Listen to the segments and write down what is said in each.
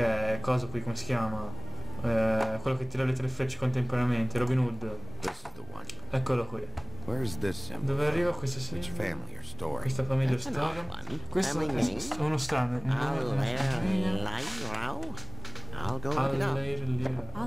è cosa qui come si chiama? Eh, quello che tira le tre frecce contemporaneamente Robin Hood. Eccolo qui. Dove arriva or story? questa famiglia storia questo è uno strano.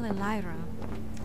Alleira.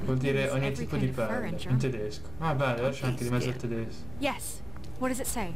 Vuol dire ogni tipo di pelle in tedesco. Ah bello c'è anche di mezzo il tedesco. Yes. What does it say?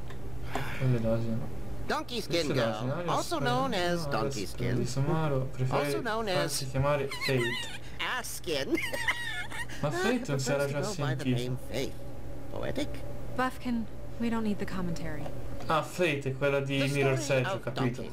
quelle dosino Donkey Skin Girl, also known as Donkey Skin. Also known preferisce farsi as- chiamare Fate Ass Skin. ma Fate non si era già Prefers to by the sentito name Faith. Poetic? Buffkin, we don't need the commentary. ah Fate è quella di The Mirror story Edge ho capito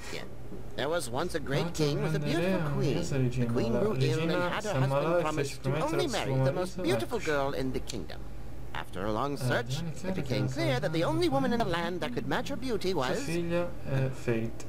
There was once a great king with a beautiful queen. The queen grew ill and had her husband e promise to only marry the most beautiful girl in the kingdom. After a long search, Giovanni it became clear that the only woman in the land that could match her beauty was figlia è Fate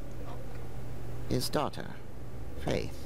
his daughter, Faith.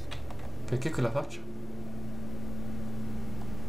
perché quella faccia?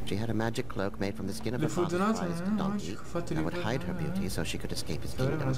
She had a magic cloak made from the skin of Le her fu father's donato prized donkey that would hide her beauty so she could escape his kingdom.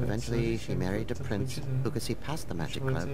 Eventually, she married a prince who could see past the magic cloak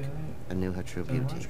and knew her true beauty.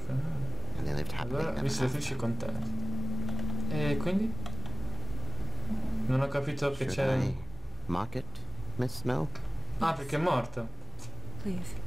And they lived happily ever after. E quindi? Non ho capito che c'è... I mock it, Miss Snow? Ah, perché è morta. Please.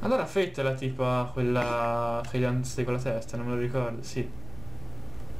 Allora Fate è la tipa quella che gli hanno con la testa, non me lo ricordo, sì.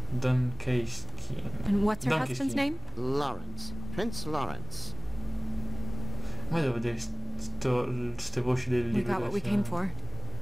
Donkey Skin. And what's her Donkey husband's name? Lawrence. Prince Lawrence. Ma devo vedere queste voci del We libro. got what we came for.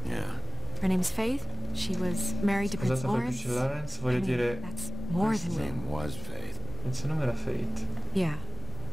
Yeah. Her name's Faith. She was married to Prince Lawrence. Lawrence, I voglio mean, dire... that's more than name we. was Faith. Il suo nome era Fate. Yeah.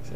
Sì.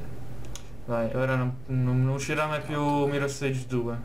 Vai, ora non, non uscirà mai più Mirror Stage 2.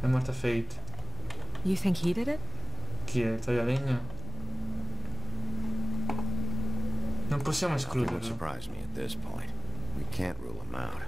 È morta Fate. You think he did it? Chi è? Taglialegna? Non possiamo escluderlo. surprise me at this point. We can't rule him out.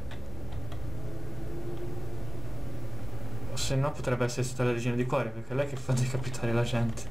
O se no potrebbe essere stata la regina di cuore, perché è lei che fa decapitare la gente.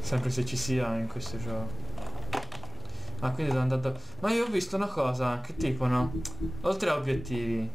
Sempre se ci sia in questo gioco. Ah, quindi devo andare da... Ma io ho visto una cosa, che tipo, no? Oltre a obiettivi.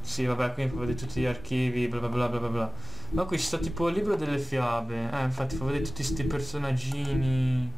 Sì, vabbè, qui puoi vedere tutti gli archivi, bla bla bla bla bla. Ma qui ci sta tipo il libro delle fiabe. Eh, infatti fa vedere tutti sti personaggini.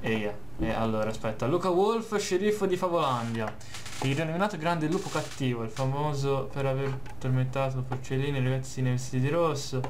Eia. E allora, aspetta. Luca Wolf, sceriffo di Favolandia. Il rinominato grande lupo cattivo, il famoso per aver tormentato porcellini e ragazzine vestiti di rosso.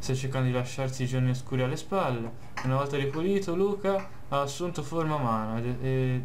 Sta cercando di lasciarsi i giorni oscuri alle spalle. Una volta ripulito, Luca ha assunto forma umana ed, ed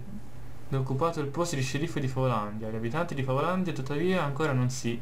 ha occupato il posto di sceriffo di Favolandia. Gli abitanti di Favolandia, tuttavia, ancora non si...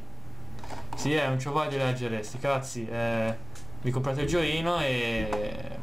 Sì, è un ciò di leggere, sti cazzi. Eh, vi comprate il gioino e...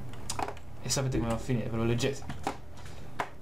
E sapete come va a finire, ve lo leggete.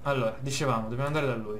Allora, dicevamo, dobbiamo andare da lui.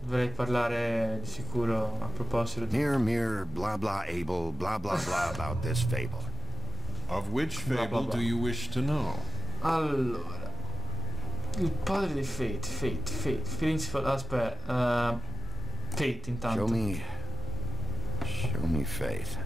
Dovrei parlare di sicuro a proposito di... Mirror, mirror, blah blah able, blah blah blah about this fable. Of which Blah, blah, fable blah. do you wish to know? Allora... Il padre di Fate, Fate, Fate, Principal... Aspetta, uh, Fate intanto. Show me. Show me faith.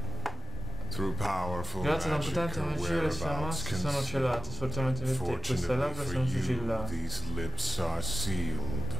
Through powerful Grazie a una potente magia le sue whereabouts masse sono celate, sfortunatamente per te queste labbra sono sigillate. these lips are sealed.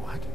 What?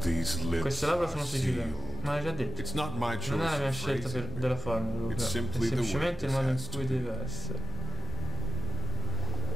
These lips Queste labbra are sono sigillate. sealed. Ma l'hai già detto. It's not my Non è la choice mia scelta per- della forma, Luca. È It's simply the way semplicemente il modo in cui deve essere.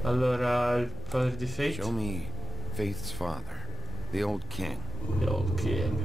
Allora, il padre di Fate, Show me Faith's father, the old king. the Old King.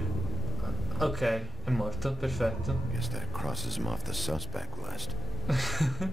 Ok, è morto, perfetto. Guess that crosses him off the suspect list.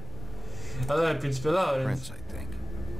Allora il principe Lawrence. Prince, I think.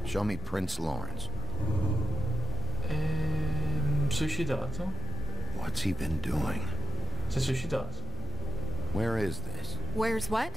Show me Prince Lawrence. Ehm, suicidato? What's he been doing? Si è suicidato. Where is this? Where's what?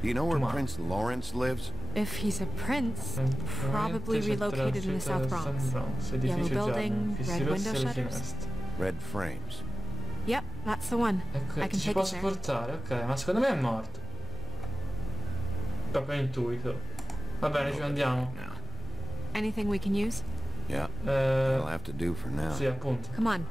Do you know where Prince Lawrence lives? If he's a prince, probably probabilmente si è relocated in the South Bronx. Yellow building, red window shutters. Red frames. Yep, that's the one. Ecco, I can ci take posso it there. portare, ok, ma secondo me è morto. Proprio intuito. Va bene, ci andiamo. Anything we can use? Yeah, Eh, that'll have to do for now. sì, appunto. Come on.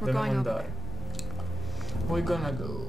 We're Dobbiamo going over andare. there. We're gonna go.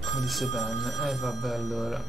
Come disse Ben. Eh vabbè allora.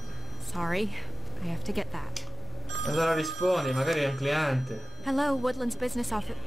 Sorry. I have to get that. Allora rispondi, magari è un cliente. Hello, Woodlands Business Office.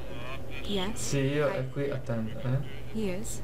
Yes, Sì, io è qui, attendo, eh. he is.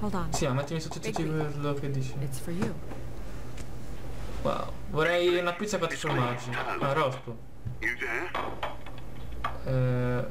Hold on. Sì, ma mettimi sottotitoli quello che dici. It's for you. Wow. Vorrei una pizza quattro formaggi. Ah, rospo. You there? Eh,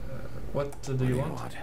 what do you want?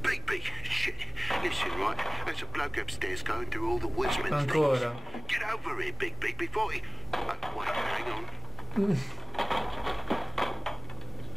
Big, big shit. Listen, right? There's a bloke upstairs going through all the woodsman's Ancora. things. Get over here, Big, big, before he... Oh, wait, hang on.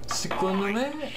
Secondo me...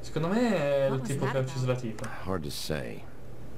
Secondo me è il tipo che ha ucciso la tipa. Hard to say.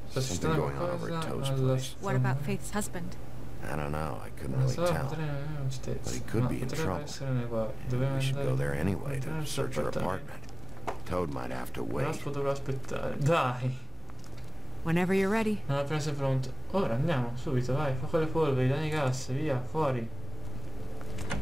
Sta Something going on over at Toad's alla place. What about Faith's husband? I don't know. I couldn't really tell. potrebbe non ci But he could be in trouble. essere nei guai. Doveva We should go there anyway to search her apartment. Toad might have to wait. Rospo. Dai! Whenever you're ready. Non appena sei pronto. Ora andiamo, subito, vai, fa quelle polveri, dai gas, via, fuori.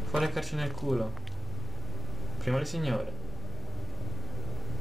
Fuori a carci nel culo. Prima le signore.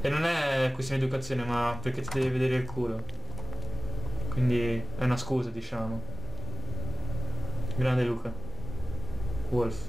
E non è questione di educazione, ma perché ti devi vedere il culo. Quindi è una scusa, diciamo. Grande Luca. Wolf.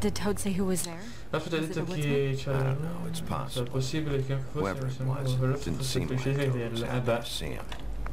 Did Toad say who was there? Was it detto a chi c'era... I don't know, it's Se possible. è possibile che anche fosse... Lo didn't fosse seem like semplice di Toad was vederle. Eh beh. to see him.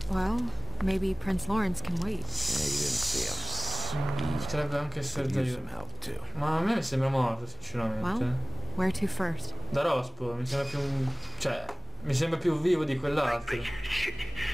Well, maybe Prince Lawrence can wait. Yeah, you didn't see him. Potrebbe anche essere Could da use io. some help too. Ma a me mi sembra morto, sinceramente. Well? Where to first? Da Rospo, mi sembra più... un- cioè, mi sembra più vivo di quell'altro.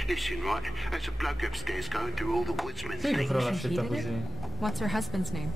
Listen, right? There's a bloke upstairs going through all the woodsman's Figo però la scelta così. What's her husband's name?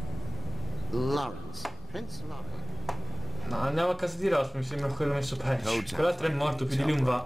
Lawrence. Prince Lawrence. No, andiamo a casa di Rospo, mi sembra quello messo peggio. Quell'altro è morto, più di lì un va.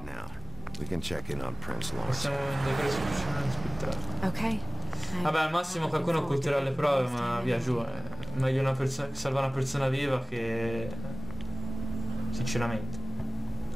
Possiamo andare su aspettare. Okay. I'm Vabbè, al massimo qualcuno occulterà le prove, ma via giù. È meglio una persona, salvare una persona viva che... Sinceramente.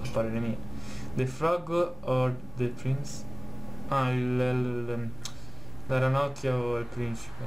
A parere mio. The Frog or the Prince? Ah, il... il- la ranocchia o il principe.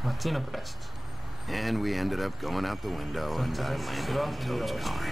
Mattino presto. And we ended up going out the window and I landed in Toad's car.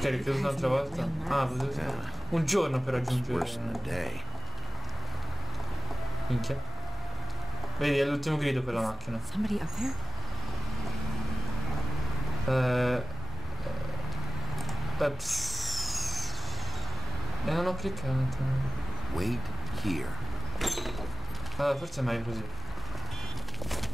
Che hai ripreso un'altra volta? Ah, Yeah, un giorno per it's worse than a raggiungere... day. Minchia. Vedi, è l'ultimo grido per la macchina. Somebody up there? Eh, eh, pss. E non ho cliccato. Wait here. Allora, forse è meglio così.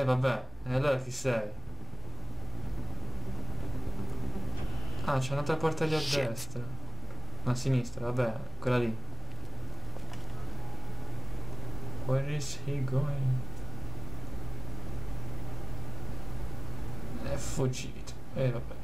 Eh vabbè, e allora chi sei? Ah, c'è un'altra porta lì a Shit. destra. A sinistra, vabbè, quella lì. Where is he going? È fuggito. E vabbè.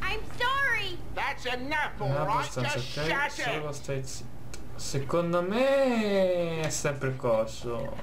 I'm sorry! That's enough, Non è abbastanza ok, solo stai zitto. Secondo me è sempre corso.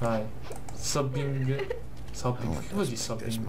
Vai. Sobbing. Sobbing. Che vuol dire sobbing?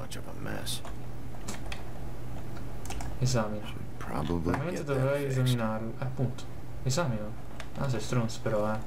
Esamina. Probabilmente dovrei esaminarlo. Eh, appunto. Esamino. Ah, sei stronzo però, eh.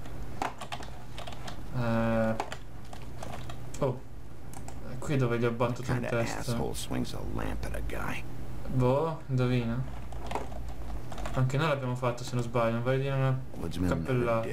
Eh. Oh. Qui dove gli ho battuto in kind of testa. asshole swings a lamp at a guy? Boh, indovina. Anche noi l'abbiamo fatto se non sbaglio, non vai a dire una... Cappellata.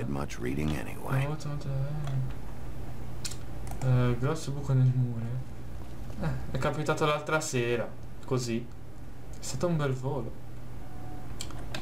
anyway. una volta- Eh, grosso buco nel muro. Eh, è capitato l'altra sera. Così. È stato un bel volo.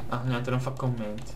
Ah, niente, non fa commenti.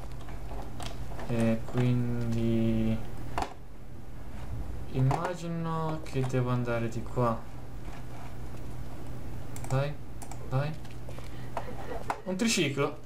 E quindi... Immagino che devo andare di qua. Vai, vai. Un triciclo.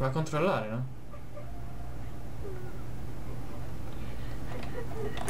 Va a controllare, no?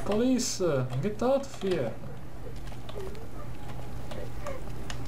Police! Get out of here!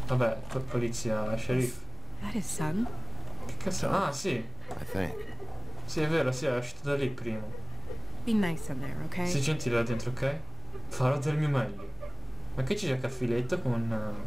Vabbè, po- polizia, sheriff. That is son. Che cazzo? Ah, sì. I think. Sì, è vero, sì, è uscito da lì prima. Be nice in there, okay? Sii gentile là dentro, ok? Farò del mio meglio. Ma che ci gioca a filetto con...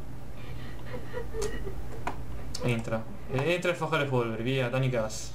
eh, Entra. Entra e fuoco alle polveri, via, dani gas.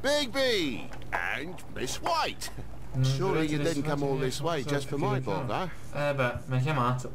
Bigby! And Miss White! Non Surely you didn't come all this way just for my chiamano. huh? Eh beh, mi hai chiamato.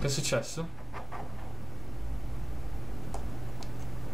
Che è successo?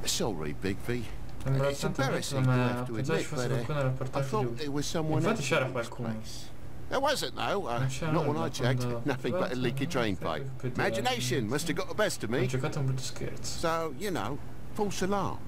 Sorry, Bigby. Sembra It's tanto vecchio embarrassing to come have to pensavo ci fosse qualcuno there was someone Infatti c'era qualcuno. Place. There wasn't, though. Uh, Non not when I checked. Nothing but a leaky drain pipe. per- Imagination must have got the best of me. giocato un brutto scherzo. So, you know, false alarm.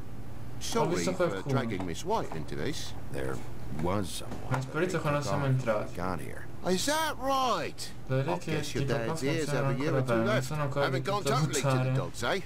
Sorry for qualcuno. dragging Miss White into this. There was someone. È that sparito they quando took siamo off when entrati. we Got here. Is that right? I guess your di papà dad's ears have a year or two left. Haven't gone riuscito totally to the dogs, eh?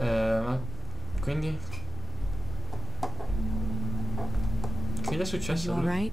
Eh. Quindi... Che gli è successo? you a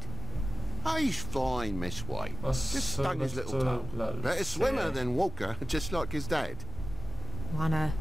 lui? He's fine, Miss White. Ho Just stung his little solo toe. Better swimmer than Walker, just like his dad. Wanna...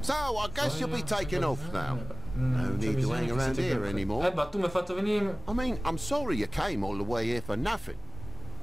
So, I guess you'll be taking off now. No need to hang around here anymore. Eh, ma tu mi fatto venire... I mean, I'm sorry you came all the way here for nothing.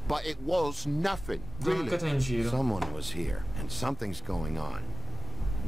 But it was nothing, really. mancate in giro? Someone was here, and something's going on.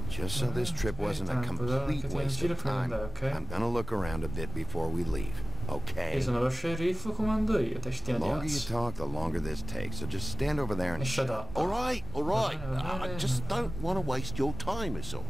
Just so this trip wasn't a complete waste of time, ok? I'm gonna look around a bit before we leave. Okay? Io sono lo sceriffo, comando io, The testina di longer you talk, the longer this takes. So just stand over there and shut up. All right, all right. No, no, no, I just don't want to waste your time, is all.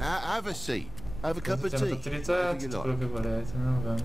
Uh, have a seat. Have a cup of Ti hanno tea. fatto ritratti, whatever you tutto like. quello che volete, no? Vabbè.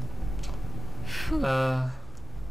Eh,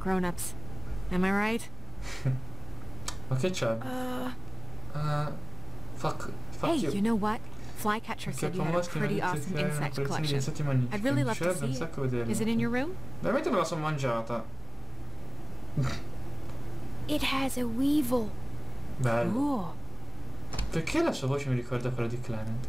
Grown-ups. Am I right? okay, che c'è? Uh... Eh, fuck, fuck Hey, you. you know what? Flycatcher Che said you had a pretty che awesome insect una collection. I'd really love to see it. Is it in your room? Veramente me la sono mangiata. It has a weevil. Bello. Cool. Perché la sua voce mi ricorda quella di Clement?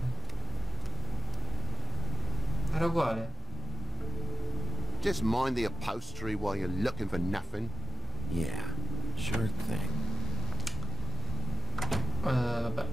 Era uguale. Just mind the upholstery while you're looking for nothing. Yeah, sure thing. Eh, vabbè.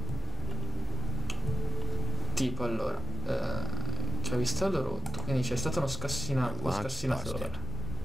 Tipo allora. Eh, chiavistello rotto. Quindi c'è stato uno scassina, uno scassinatore.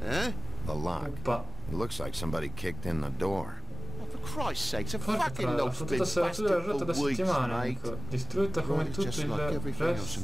Eh? The lock. Uppa. It looks like somebody kicked in the door. Oh, for Christ's sakes, a Porca fucking lock's been busted rotta da for weeks, settimane, mate. amico. Distrutta come tutto il resto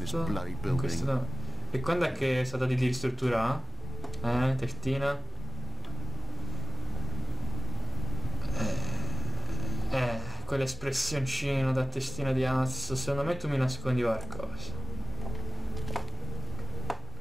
in questo E quando è che è stata di ristruttura? Eh, testina? Eh, eh, quell'espressioncino da testina di azzo, secondo me tu mi nascondi qualcosa.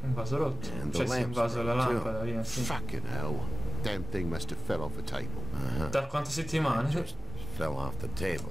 Un vaso rotto. Cioè sì, un vaso alla lampada, via, sì. Fucking hell. Damn thing must have fell off a table. Uh-huh. Da quante settimane? Just fell off the table.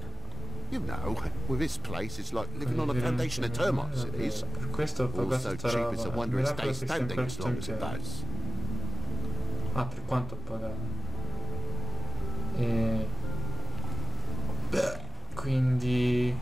You know, with this place, it's like living on a foundation of termites, it is. Per questo ho pagato Also tutta cheap roba. as a wonder it stays standing as long as it does. Ah, per quanto ho pagato? E... Beh, quindi...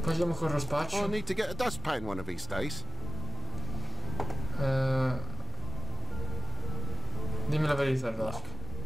Parliamo con lo I spaccio. need to get a dustpan one of these days. Eh, dimmi la verità, Rosk.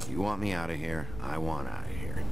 You want me out of here? I want out of here.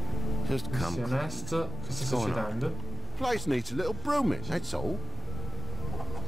Just come Sii onesto, cosa sta succedendo? Place needs a little brooming, that's all.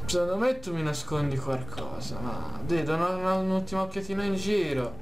Secondo me tu mi nascondi qualcosa, ma... Vedo una- una- un'ultima occhiatina in giro.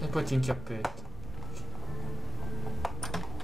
E poi ti inchiappetto.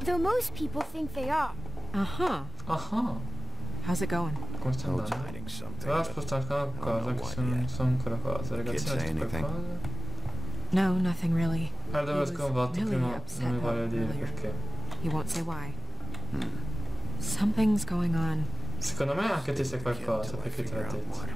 Though most people think they are. Uh-huh. Ah, How's it going? come sta andando? but spostare qualcosa, know che what se non so ancora cosa. Ragazzi, qualcosa? No, nothing really. Guarda, avevo He was sconvolto really prima, upset non mi voglio dire perché. You won't say why. Hmm. Something's going on. Secondo me anche te sai qualcosa, perché te l'ha detto. what.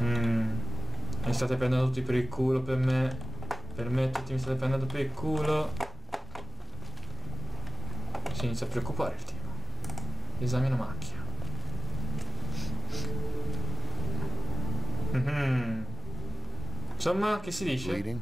Mm. Mi state prendendo tutti per il culo per me. Per me tutti mi state prendendo per il culo. Si inizia a preoccupare il tipo. Esamino macchia. Mhm. Insomma, che si dice? Bleeding?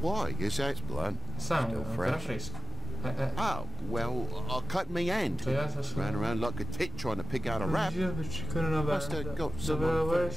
Why? Is that... Blood. Sangue, ancora fresco. Eh, eh. Oh, well, I cut me hand. Su- Ran around like a tit trying to pick out a rat. Must have got someone.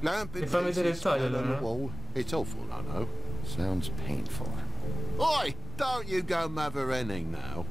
Lamp in Mi fa vedere il pieces, taglio, nail on the wall. It's awful, I know. Sounds painful. Oi! Don't you go mother henning now.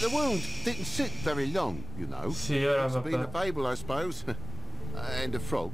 The wound didn't sit very long, you know. Sì, ora It's been a fable, I suppose. and a frog.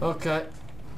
Ok,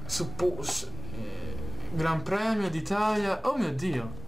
suppose. Eh, Gran Premio d'Italia. Oh mio dio.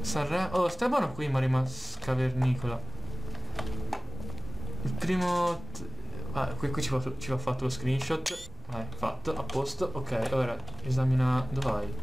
Sanremo. Oh, stai buono qui, Marima Scavernicola. Il primo... Ah, qui, qui ci, va, ci va fatto lo screenshot. Vai, fatto, a posto. Ok, ora esamina... Dove vai?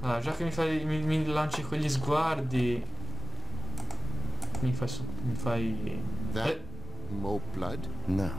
Allora, già che mi fai... Mi, mi lanci quegli sguardi... Mi fai... Mi fai... Eh, More blood? No,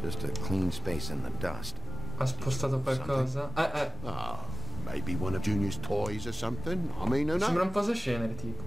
just a clean space in the dust. Ha spostato qualcosa? Eh, eh. Ah, maybe one of Junior's toys or something. I mean, who Sembra knows? un po' cenere tipo.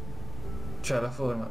Cioè la forma.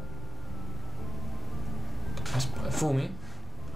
Asp- fumi?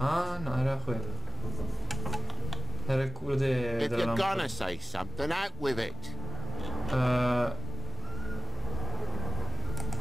Ah no, era quello. Era il If you're gonna say something, out with it. Eh,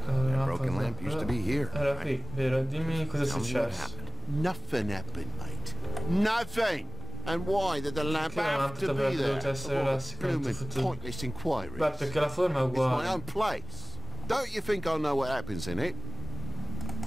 That broken lamp used to be here. Era right? qui, vero? Dimmi cosa è Tell me what successo. Nothing happened, mate. Nothing. And why did the lamp have to be avrebbe there? dovuto Of all là, the sicuramente blooming pointless inquiries. Beh, perché la forma è It's my own place. Don't you think I know what happens in it?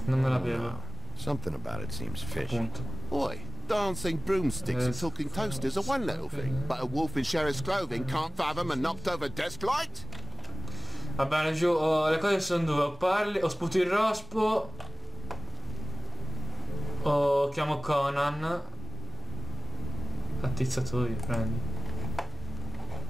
Non me la bevo. Something about it seems fishy. Appunto. Boy, dancing broomsticks and talking toasters are one little thing, but a wolf in sheriff's clothing can't fathom a knocked over desk light? Va bene, giù, oh, le cose sono due, o parli, o sputi il rospo, o chiamo Conan. Attizzatoio, prendi.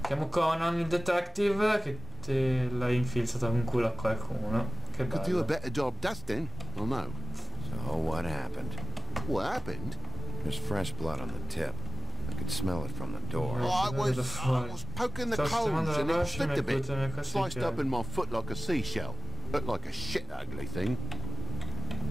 Chiamo Conan il detective che te l'hai infilzata un culo a qualcuno. Che Could do a bello. better job dusting, or no? So what happened? What happened? There's fresh blood on the tip. I could smell it from the door. Oh, I was. I was poking the Stavo coals and it lascia slipped a bit. buttato nel cazzo di Sliced up in my foot like a seashell. Looked like a shit ugly thing.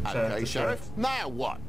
Okay, Sheriff. Now what?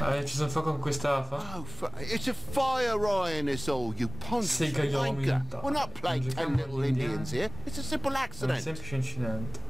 Hai acceso il fuoco con questa afa? Oh, it's a fire in this all, you ponderous wanker. We're not playing ten little Indians here. It's a simple È un accident. semplice incidente.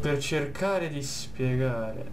Per cercare di spiegare.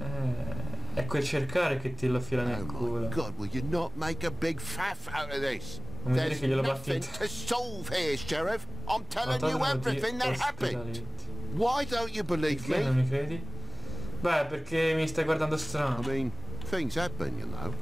Eh, è quel cercare che ti lo fila nel Oh my culo. God, will you not make a big faff out of this? Non mi dire che glielo batti in nothing to solve here, Sheriff. I'm telling you everything that happened. Why don't you believe Perché non me? mi credi? Beh, perché mi stai guardando I strano. mean, things happen, you know.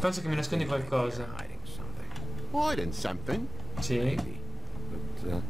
Penso che mi nascondi qualcosa. Hiding something. Hiding something. Sì? But, uh,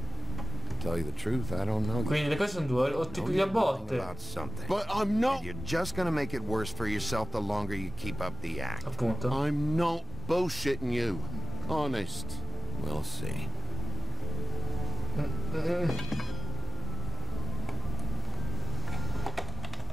tell you the truth, I don't know. Quindi le cose sono due, o ti Know pigli a you're lying botte. about something. But I'm not. And you're just gonna make it worse for yourself the longer you keep up the act. Appunto. I'm not bullshitting you. Honest. We'll see.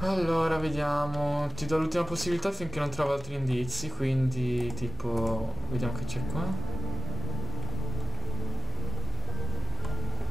Allora, vediamo. Ti do l'ultima possibilità finché non trovo altri indizi, quindi tipo... Vediamo che c'è qua.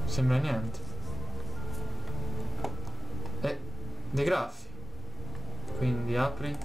Sembra niente. E dei graffi. Quindi apri.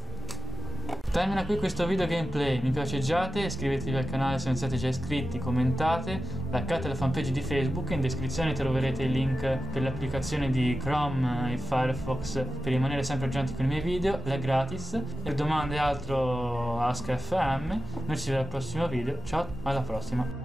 Termina qui questo video gameplay, mi piaceggiate, iscrivetevi al canale se non siete già iscritti, commentate, likeate la fanpage di Facebook, in descrizione troverete il link per l'applicazione di Chrome e Firefox per rimanere sempre aggiornati con i miei video, è gratis, per domande e altro Ask FM, noi ci vediamo al prossimo video, ciao, alla prossima!